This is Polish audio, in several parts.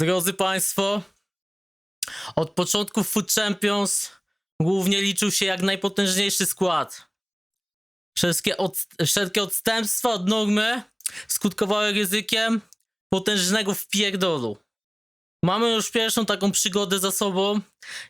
Drodzy Państwo, od początku Food Champions głównie liczył się jak najpotężniejszy skład. Wszystkie od, wszelkie odstępstwa od normy skutkowały ryzykiem potężnego wpierdolu. Mamy już pierwszą taką przygodę za sobą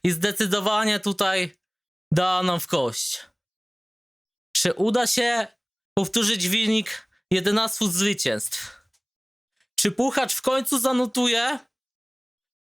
i zdecydowanie tutaj dała nam w kość. Czy uda się powtórzyć wynik 11 zwycięstw? Czy Puchacz w końcu zanotuje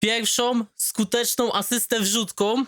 pierwszą skuteczną asystę wrzutką?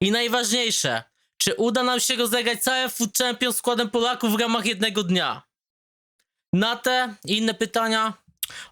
I najważniejsze, czy uda nam się rozegrać całe Food Champions składem Polaków w ramach jednego dnia? Na te i inne pytania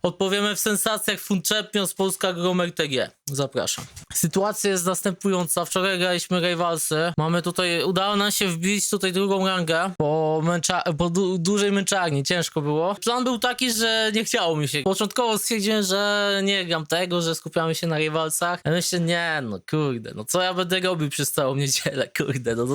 odpowiemy w sensacjach Food Champions Polska Gromer TG. Zapraszam. Sytuacja jest następująca. Wczoraj graliśmy Rivalsy. Mamy tutaj, udało nam się wbić tutaj drugą rangę po, męcza, po du dużej męczarni. Ciężko było. Plan był taki, że nie chciało mi się. Początkowo stwierdziłem, że nie gram tego, że skupiamy się na Rivalsach. Ja myślę, nie no kurde, no co ja będę robił przez całą niedzielę, kurde, no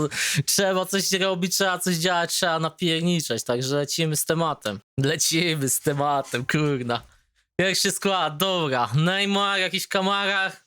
trzeba coś robić, trzeba coś działać, trzeba napierniczać, także lecimy z tematem. Lecimy z tematem, kurna. Pierwszy skład, dobra. Neymar, jakiś kamarach.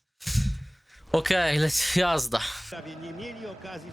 Okej, leć jazda. prawie nie mieli okazji.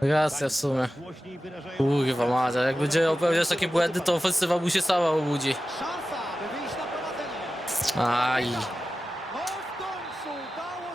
Racja w sumie. Głośniej wyrażają Kurwa Madzia, jak będzie popełniać takie błędy, to ofensywa mu się sama obudzi. Szansa, by wyjść na prowadzenie. Aj.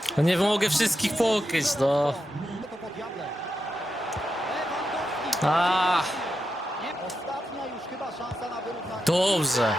No się. Nie mogę wszystkich pokryć, no. A, dobrze.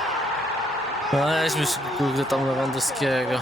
Weźmy się, kurde, tam Lewandowskiego.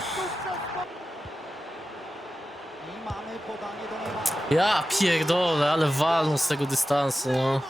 Ja pierdolę, ale walną z tego dystansu, no.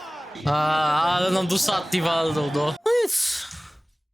A, ale nam do szatni walną, no. No nic.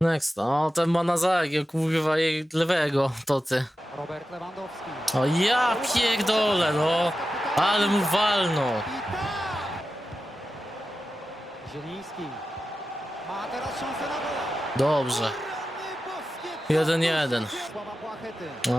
Next, no, ten ma na zagi, kurwa, jej lewego, to ty. Robert Lewandowski. O ja pierdolę, no. Ale mu tak! Zieliński. Ma teraz szansę na gola. Dobrze. Jeden, jeden.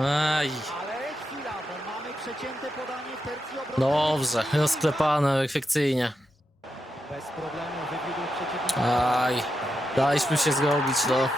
Aj. Dobrze, rozklepane efekcyjnie. Aj. Daliśmy się zrobić, no.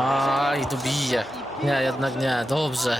Aj, dobije. Nie, jednak nie, dobrze.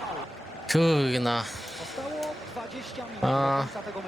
Kurna. Zostało 20 minut A.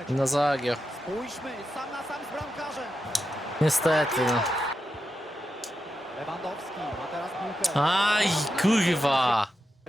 Na zagio. Spójrzmy, sam na. Niestety, no. Lewandowski ma teraz piłkę. Aj, kurwa.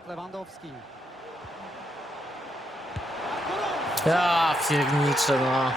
Lewandowski. Ja pierniczę, no.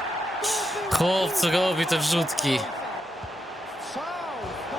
Chłop, co robi te wrzutki. Strzał.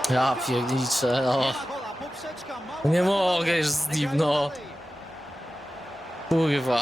Ja pierniczę, no. Nie gola, poprzeczka, mogę już z nim, no. Kurwa.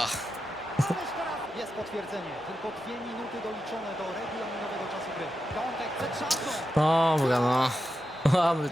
Jest potwierdzenie. Tylko dwie minuty doliczone do regulaminowego czasu gry. Dobra, no. Mamy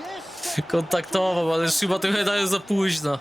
kontaktował, ale już chyba trochę dają za późno.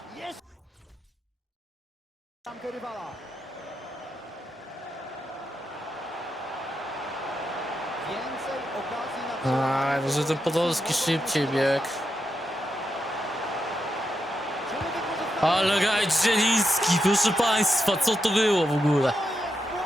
Aj, może ten Podolski szybciej bieg. Ale rajd Zieliński, proszę państwa, co to było w ogóle?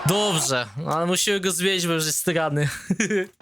Dobrze, no ale musimy go zmienić, bo już jest strany.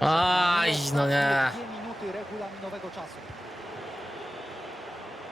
Aj, no nie. Dwie minuty regulaminowego czasu.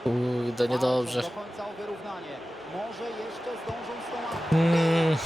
Kurde, niedobrze. Do końca o wyrównanie. Może jeszcze zdążą z tą akcją. Mm.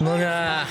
No nie.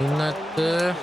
Inety.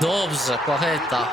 Dobrze, Płacheta.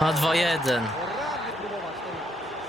Na 2-1. Poradnie próbować tej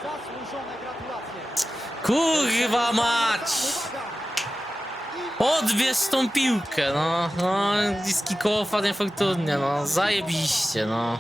zasłużone gratulacje. Kurwa mać! Odbierz tą piłkę, no. No, diski kofa niefortunnie, no. Zajebiście, no.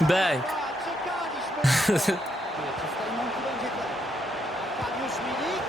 Bang.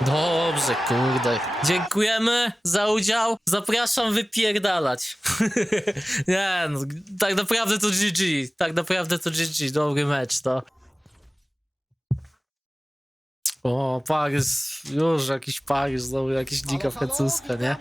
Dobrze, kurde. Dziękujemy za udział. Zapraszam wypierdalać. Nie, no, tak naprawdę to GG. Tak naprawdę to GG. Dobry mecz, to. O, Paryż, już jakiś Paryż, znowu jakaś liga francuska, nie?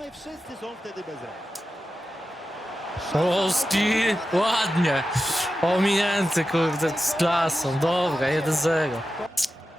Polski, ładnie. Ominięty, kurde, z klasą. Dobra, 1-0.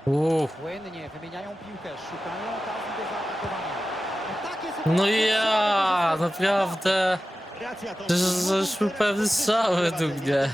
Uuu. Płynnie wymieniają piłkę, szukają okazji do zaatakowania. No ja, naprawdę. Zeszły pewny strzał według mnie.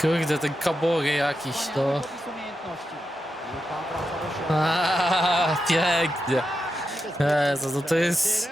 Kurde, ten kabory jakiś, no. Popis umiejętności. Piłka wraca do środka. Aaa, pięknie. Jezu, no to jest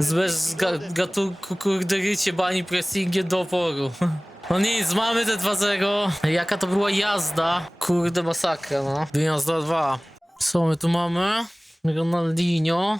może z ga gatunku kurde rycie bani pressingiem do oporu. No nic, mamy te 2-0. Jaka to była jazda? Kurde masakra, no. Jazda 2. Co my tu mamy? Ronaldinho.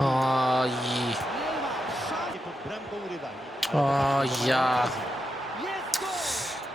Oj. Neymar, szans. pod bramką rywali. O ja.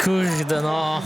Kurde no.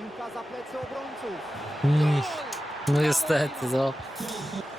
Piłka za plecy obrońców. Mm, no niestety, no.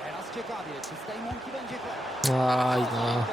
Teraz ciekawie, czy z tej mąki będzie chleb. Aj no.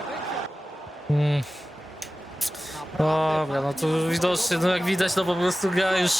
Mm, dobra, no to widocznie, no jak widać, no po prostu gra już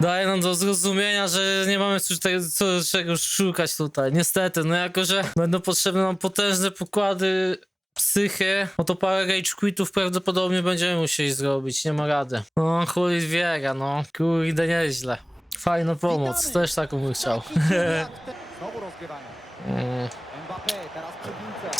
daje nam do zrozumienia, że nie mamy tego, co, czego szukać tutaj. Niestety, no jako, że będą potrzebne nam potężne pokłady psychy, no to parę rage quitów prawdopodobnie będziemy musieli zrobić, nie ma rady. No, chuj wiera, no, kurde, nieźle. Fajna pomoc, też taką bym chciał. Znowu rozgrywanie. Mm. Mbappé teraz przy piłce.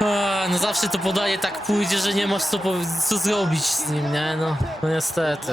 A, no zawsze to podaje tak pójdzie, że nie masz co, powie- co zrobić z nim, nie? No, no niestety.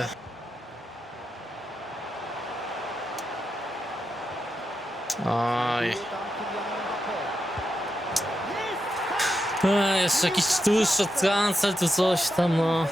Oj. Tam Kylian Mbappé. Jest! A, jeszcze jakiś tuż od transfer, tu coś tam, no.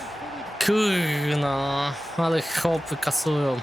Kurna, ale hopy kasują.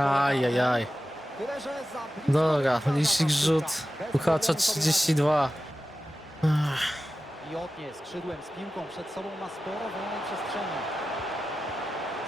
Ajajaj. Dobra, licznik rzut. Puchacza problemu powinna 32. I otnie skrzydłem z piłką przed sobą ma sporo wolnej przestrzeni.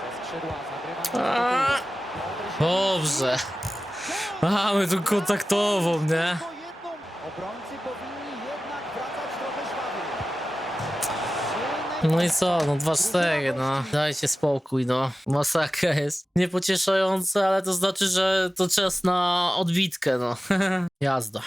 Ze skrzydła zagrywa Dobrze. Mamy tu kontaktową, nie? Obrońcy powinni jednak wracać trochę żwawiej. No i co, no 2-4, no. Dajcie spokój, no. Masakra jest. Niepocieszające, ale to znaczy, że to czas na odbitkę, no. Jazda.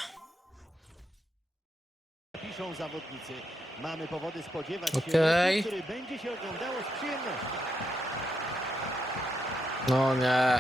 Piszą zawodnicy. Mamy powody spodziewać się, meczu, który będzie się oglądało z przyjemnością. No nie.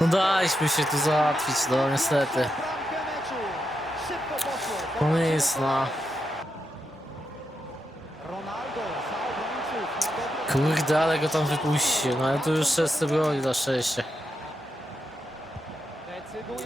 No daliśmy się tu załatwić, no niestety. Bramkę meczu. Szybko poszło. No nic, no. Ronaldo za obrońców. Na dobre Kurde, ale go tam wypuścił, no ale tu już wszyscy broni na szczęście.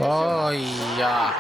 Oj, ja.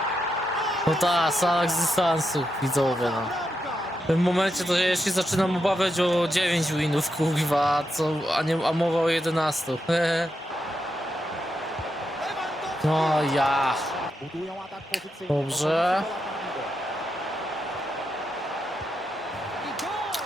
No ta, salak z dystansu, widzowie, no. W tym momencie to ja się zaczynam obawiać o 9 winów, kurwa, co, a, nie, a mowa o 11. No ja. Dobrze. I gol!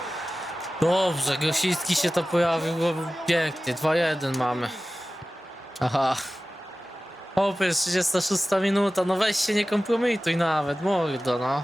Dobrze, Grosicki się to pojawił, bo pięknie, 2-1 mamy. Aha. Opie, 36 minuta, no weź się nie kompromituj nawet, mordo, no.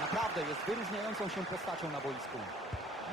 Naprawdę jest wyróżniającą się postacią na boisku.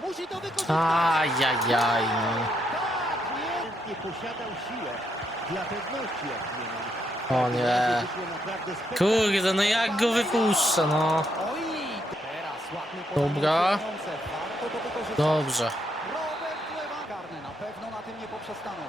Musi to wykorzystać. Ajajaj, no. Tak, nie. Posiadał siłę. Dla pewności jak nie O nie. Kurde, no jak go wypuszczę, no. Dobra. Poprzestaną.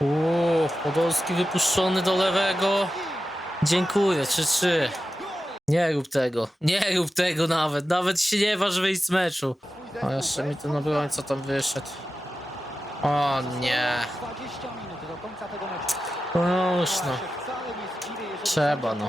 Uuu, Podolski wypuszczony do lewego. Dziękuję, 3-3. Nie rób tego, nie rób tego nawet, nawet się nie waż wyjść z meczu. O, jeszcze mi ten obrońca tam wyszedł. O nie. 20 minut do końca tego meczu. No już no. Trzeba, no.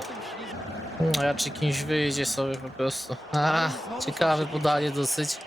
No, Raczej kimś wyjdzie sobie po prostu. A, ciekawe podanie dosyć.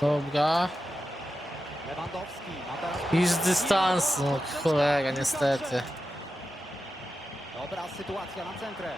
Dobra. Lewandowski ma teraz I z dystansu, no cholera, niestety. Dobra sytuacja na centrę.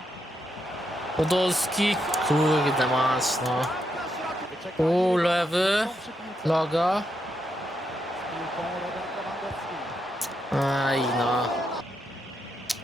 Podolski, kurde mać, no. U, lewy. Loga. Piłką Robert Lewandowski. Aj, no.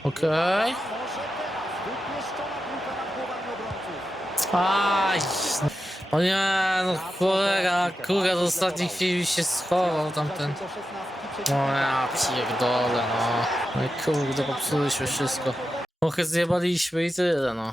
Okej. Może teraz wypieszczona piłka nad głowami obrońców. Aj. O nie, no cholera, kurde, do ostatniej chwili się schował tamten. 16 No ja pierdolę, no. No i kurde, popsuliśmy wszystko. Trochę zjebaliśmy i tyle, no.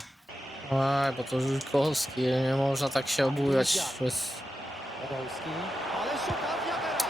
Aj, bo to Żurkowski, nie można tak się obujać. Teraz.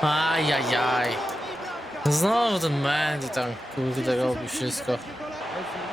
Ajajaj. Znowu ten Mendy tam kurde robi wszystko.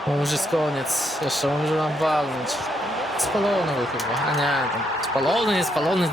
No już jest koniec. Jeszcze może nam walnąć. Spalony chyba. A nie, tam spalony, nie spalony.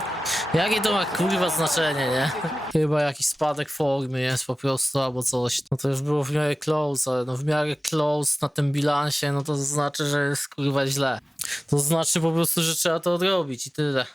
Jakie to ma kurwa znaczenie, nie? Chyba jakiś spadek formy jest po prostu albo coś. No to już było w miarę close, ale no w miarę close na tym bilansie, no to znaczy, że jest kurwa źle. To znaczy po prostu, że trzeba to odrobić i tyle.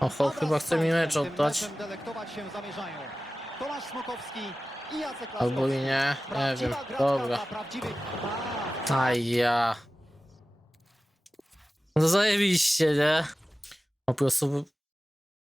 Oho, chyba chce mi mecz oddać. Tomasz Smokowski i Jacek nie, nie wiem. Dobra. Aj ja. No zajebiście, nie? Po prostu...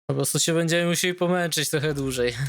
Po prostu się będziemy musieli pomęczyć trochę dłużej.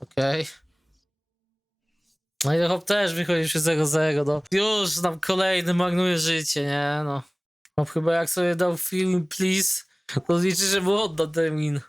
Okej. No i Hop też wychodzi przy 0-0, no. Już nam kolejny marnuje życie, nie? No. Hop chyba jak sobie dał film please, to liczy, że mu odda ten win.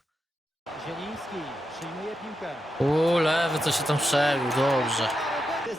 Zieliński przyjmuje piłkę. Uuu, lewy to się tam przebił, dobrze.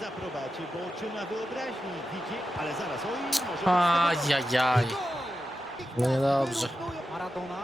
Zaprobacie, bo oczy na wyobraźni widzi, ale zaraz, oj, może być Ajajaj. No niedobrze. Maradona.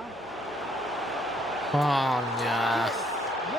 O nie.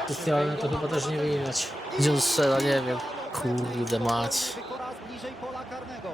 Specjalnie to chyba też nie widać. Gdzie on strzela, nie wiem. Kurde mać. Tylko raz bliżej pola karnego.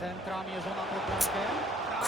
Centra mierzona pod bramkę.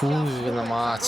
Kurde mać.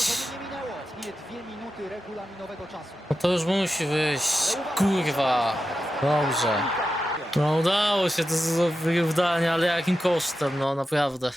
Zagrożenie nie minęło. Zbije dwie minuty regulaminowego czasu. No to już musi wyjść. Kurwa. Dobrze. No udało się to z wyrównania, ale jakim kosztem, no naprawdę.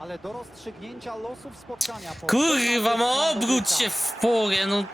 Ale do rozstrzygnięcia losów spotkania. po- Kurwa, ma obróć się w porę, no.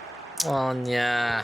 O nie.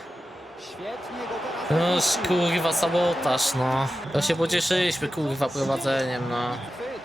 Noż kurwa sabotaż, no. To się pocieszyliśmy kurwa prowadzeniem, no. Chwyt.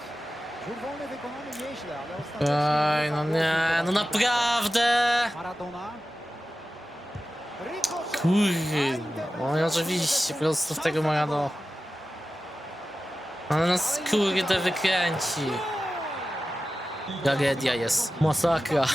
Rzut wolny wykonany nieźle, ale ostatecznie... Ej, no nie, no naprawdę. Kurde, no i oczywiście, prosto w tego Marado. Ale nas kurde wykręci. Tragedia jest. Masakra.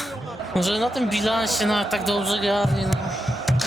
Może na tym bilansie nawet tak dobrze grali, no.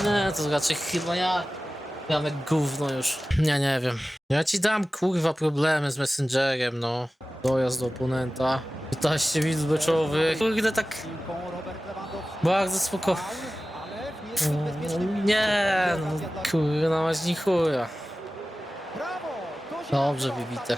Nie, to raczej chyba ja. Gramy gówno już. Ja nie wiem. Ja ci dam kurwa problemy z Messengerem, no. Dojazd do oponenta. 15 widzów beczowych. Kurde, tak bardzo spoko. Nie, no kurwa, masz ni chuja. Dobrze wybite.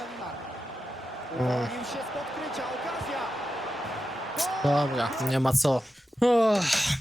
Dobra, nie ma co.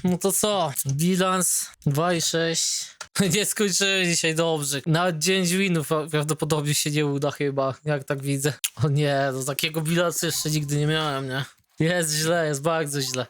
No to co? Bilans 2 i 6. Nie skończyłem dzisiaj dobrze. Nawet 9 winów pra- prawdopodobnie się nie uda chyba, jak tak widzę. O nie, no takiego bilansu jeszcze nigdy nie miałem, nie? Jest źle, jest bardzo źle.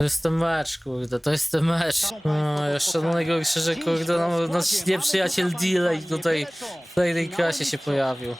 To jest ten mecz, kurde, to jest ten mecz. No, jeszcze no najgorsze, że kurde, no, nasz nieprzyjaciel Delay tutaj w tej klasie się pojawił.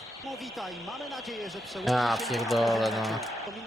Ja pierdolę, no.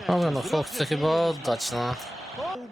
Dobra, no chłop chyba oddać, no.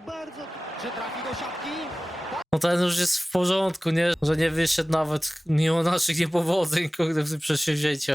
bardzo Że trafi do siatki. No ten już jest w porządku, nie? Że nie wyszedł nawet mimo naszych niepowodzeń, kurde, w tym przedsięwzięciu.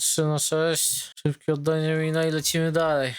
3 na 6, szybkie oddanie mina i lecimy dalej.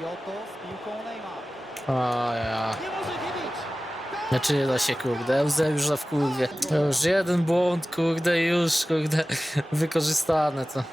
I oto z piłką Neymar. A ja. Nie może. Znaczy nie da się, kurde, Eusebio już w kurwie. Już jeden błąd, kurde, już, kurde, wykorzystane to.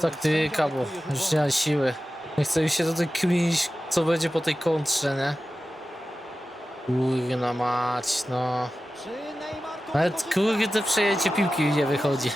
Taktyka, bo już nie ma siły. Nie chcę mi się tutaj kminić, co będzie po tej kontrze, nie? Kurna mać, no. Nawet kurde przejęcie piłki nie wychodzi.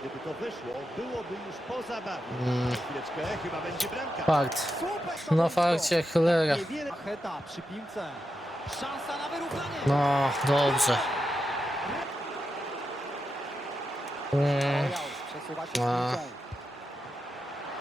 Gdyby to wyszło, byłoby już po zabawie. Mm. Za Chwileczkę, chyba będzie bramka. Fakt. To fakcie, cholera. Niewiele Macheta przy piłce. Szansa na wyrównanie. No, dobrze. Mm, przesuwa się z A. piłką.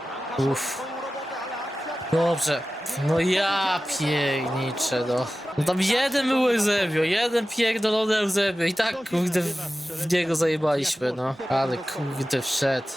Bramkarz Uff. robi swoją robotę, ale akcja dobrze. No ja pierniczę, no. No tam jeden był Eusebio, jeden pierdolony Eusebio i tak kurde w, w niego zajebaliśmy, no. Ale kurde wszedł.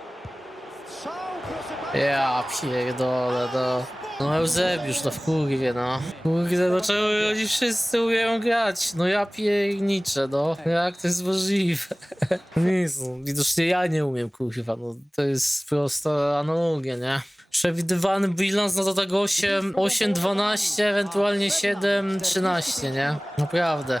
Ja pierdolę, no. No Eusebiusz, no w kurwie, no. Kurde, no czemu oni wszyscy umieją grać? No ja pierniczę, no. Jak to jest możliwe? Nic, no, widocznie ja nie umiem, kurwa, no. To jest prosta analogia, nie? Przewidywany bilans no to tak 8, 8, 12, ewentualnie 7, 13, nie? Naprawdę.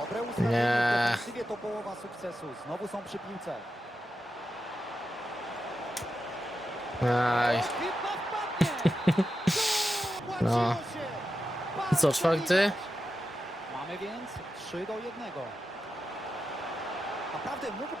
Dobre ustawienie Nie. w defensywie to połowa sukcesu. Znowu są przy piłce. Aj. No. I co, czwarty? Mamy więc 3 do 1. Naprawdę mógł...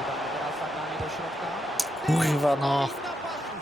Udane teraz zagranie do środka. Kurwa no.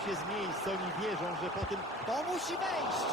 Się z miejsc, oni wierzą, że po tym To musi wejść!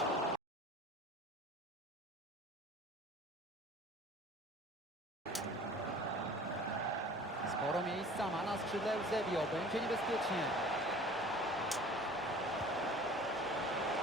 Sporo miejsca ma na skrzydle Eusebio. Będzie niebezpiecznie.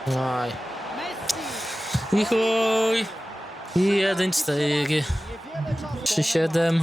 Aj. I chuj. I 1, 4. niewiele czasu. 3-7.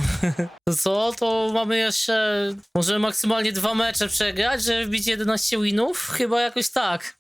To co? To mamy jeszcze. Może maksymalnie dwa mecze przegrać, żeby wbić 11 winów? Chyba jakoś tak.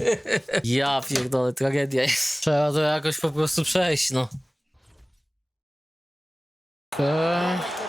ja pierdolę, tragedia jest. Trzeba to jakoś po prostu przejść, no. Okej. Lewandowski.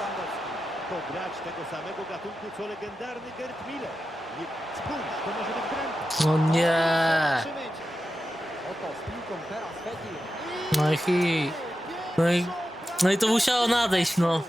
To grać tego samego gatunku, co legendarny Gerd Miller. Nie, spójrz, to może być bramka. No nie. Oto z piłką teraz Fekir. No i hi. No i, no i to musiało nadejść, no.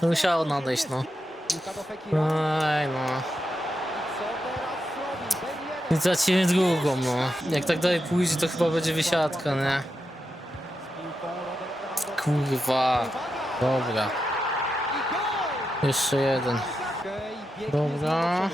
To musiało nadejść, no. Piłka do Fekira. Aj, no. Co teraz zrobi? Ben I tracimy drugą, no. Jak tak dalej pójdzie, to chyba będzie wysiadka, nie? Z piłką Robert Lewandowski. Kurwa. Uwaga! Dobra. Jeszcze jeden. Dobra.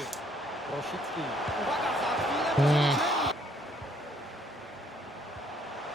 Mm.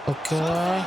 Okej.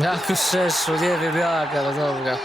Jak już przeszło, nie wiem jak, ale dobra.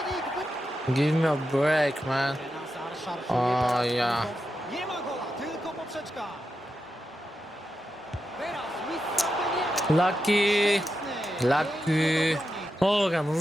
Give me a break, man. O, ja. Nie ma gola, tylko poprzeczka. Lucky. Lucky. Dobra, no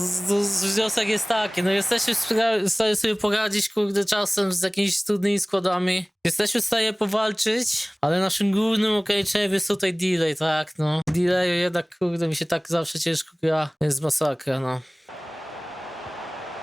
wniosek jest taki, no jesteśmy w stanie sobie poradzić, kurde, czasem z jakimiś trudnymi składami. Jesteśmy w stanie powalczyć, ale naszym głównym ograniczeniem jest tutaj delay, tak, no. Delay jednak, kurde, mi się tak zawsze ciężko gra, jest masakra, no.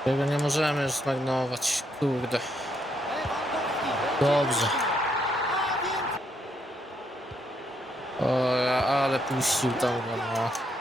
Tego nie możemy już zmarnować, kurde. Dobrze. O, ale puścił tam go, no.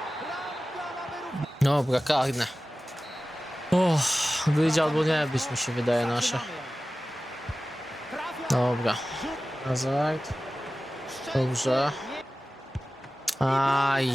Dobra, karne. O, być albo nie być mi się wydaje nasze. Dobra. Hazard. Dobrze. Aj.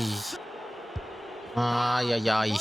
Ajajaj.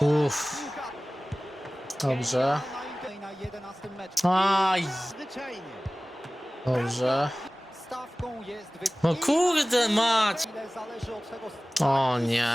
Uff. Dobrze. Aj. Dobrze. No kurde mać. Ile zależy od tego O nie.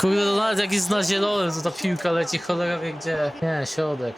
Kurde, no nawet jak jest na zielonym, to ta piłka leci cholera wie gdzie. Nie, środek.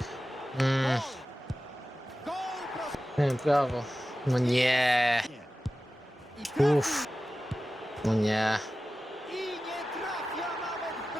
Mm, Gol, proszę. nie prawo. No nie. I trafi. Uff. No nie. I.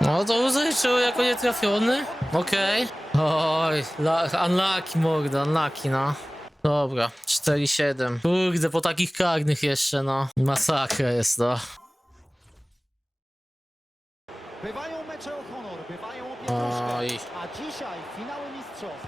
No to zaliczyło jako nietrafiony. Okej. Oj, unlucky morda, unlucky no. Dobra, 4-7. Kurde, po takich karnych jeszcze no. Masakra jest no. Bywają mecze o honor, bywają o. Oj. A dzisiaj finały mistrzostw.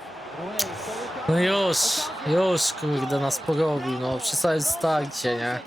No już, już kurde nas porobił, no przy samym starcie, nie?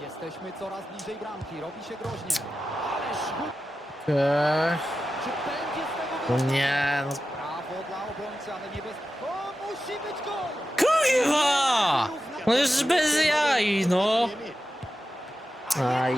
Jesteśmy coraz bliżej bramki, robi się groźnie. Okej. Nie, no Brawo dla obrońcy, ale nie bez... O, musi być gol! kurwa! No już bez jaj, no. Aj.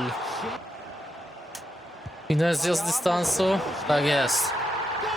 Finezja z dystansu? Tak jest.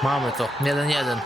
Mamy to, 1-1.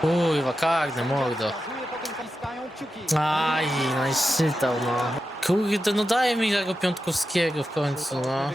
Kurwa, karny, mordo. Aj, no i czytał, no. Kurde, no daj mi tego Piątkowskiego w końcu, no.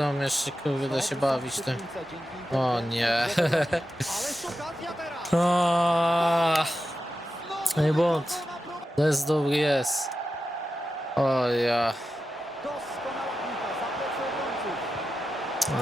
Mam jeszcze, kurde, się bawić tym? O nie. No nie błąd. To jest dobry, jest. O ja.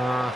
A.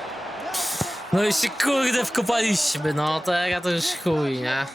No i się kurde wkopaliśmy, no to ja to już chuj, nie?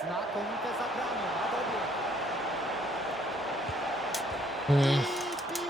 Znakomite zagranie, na dobie. Mm.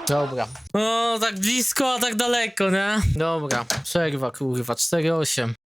Dobra. O, tak blisko, a tak daleko, nie? Dobra, przerwa, kurwa, 4-8.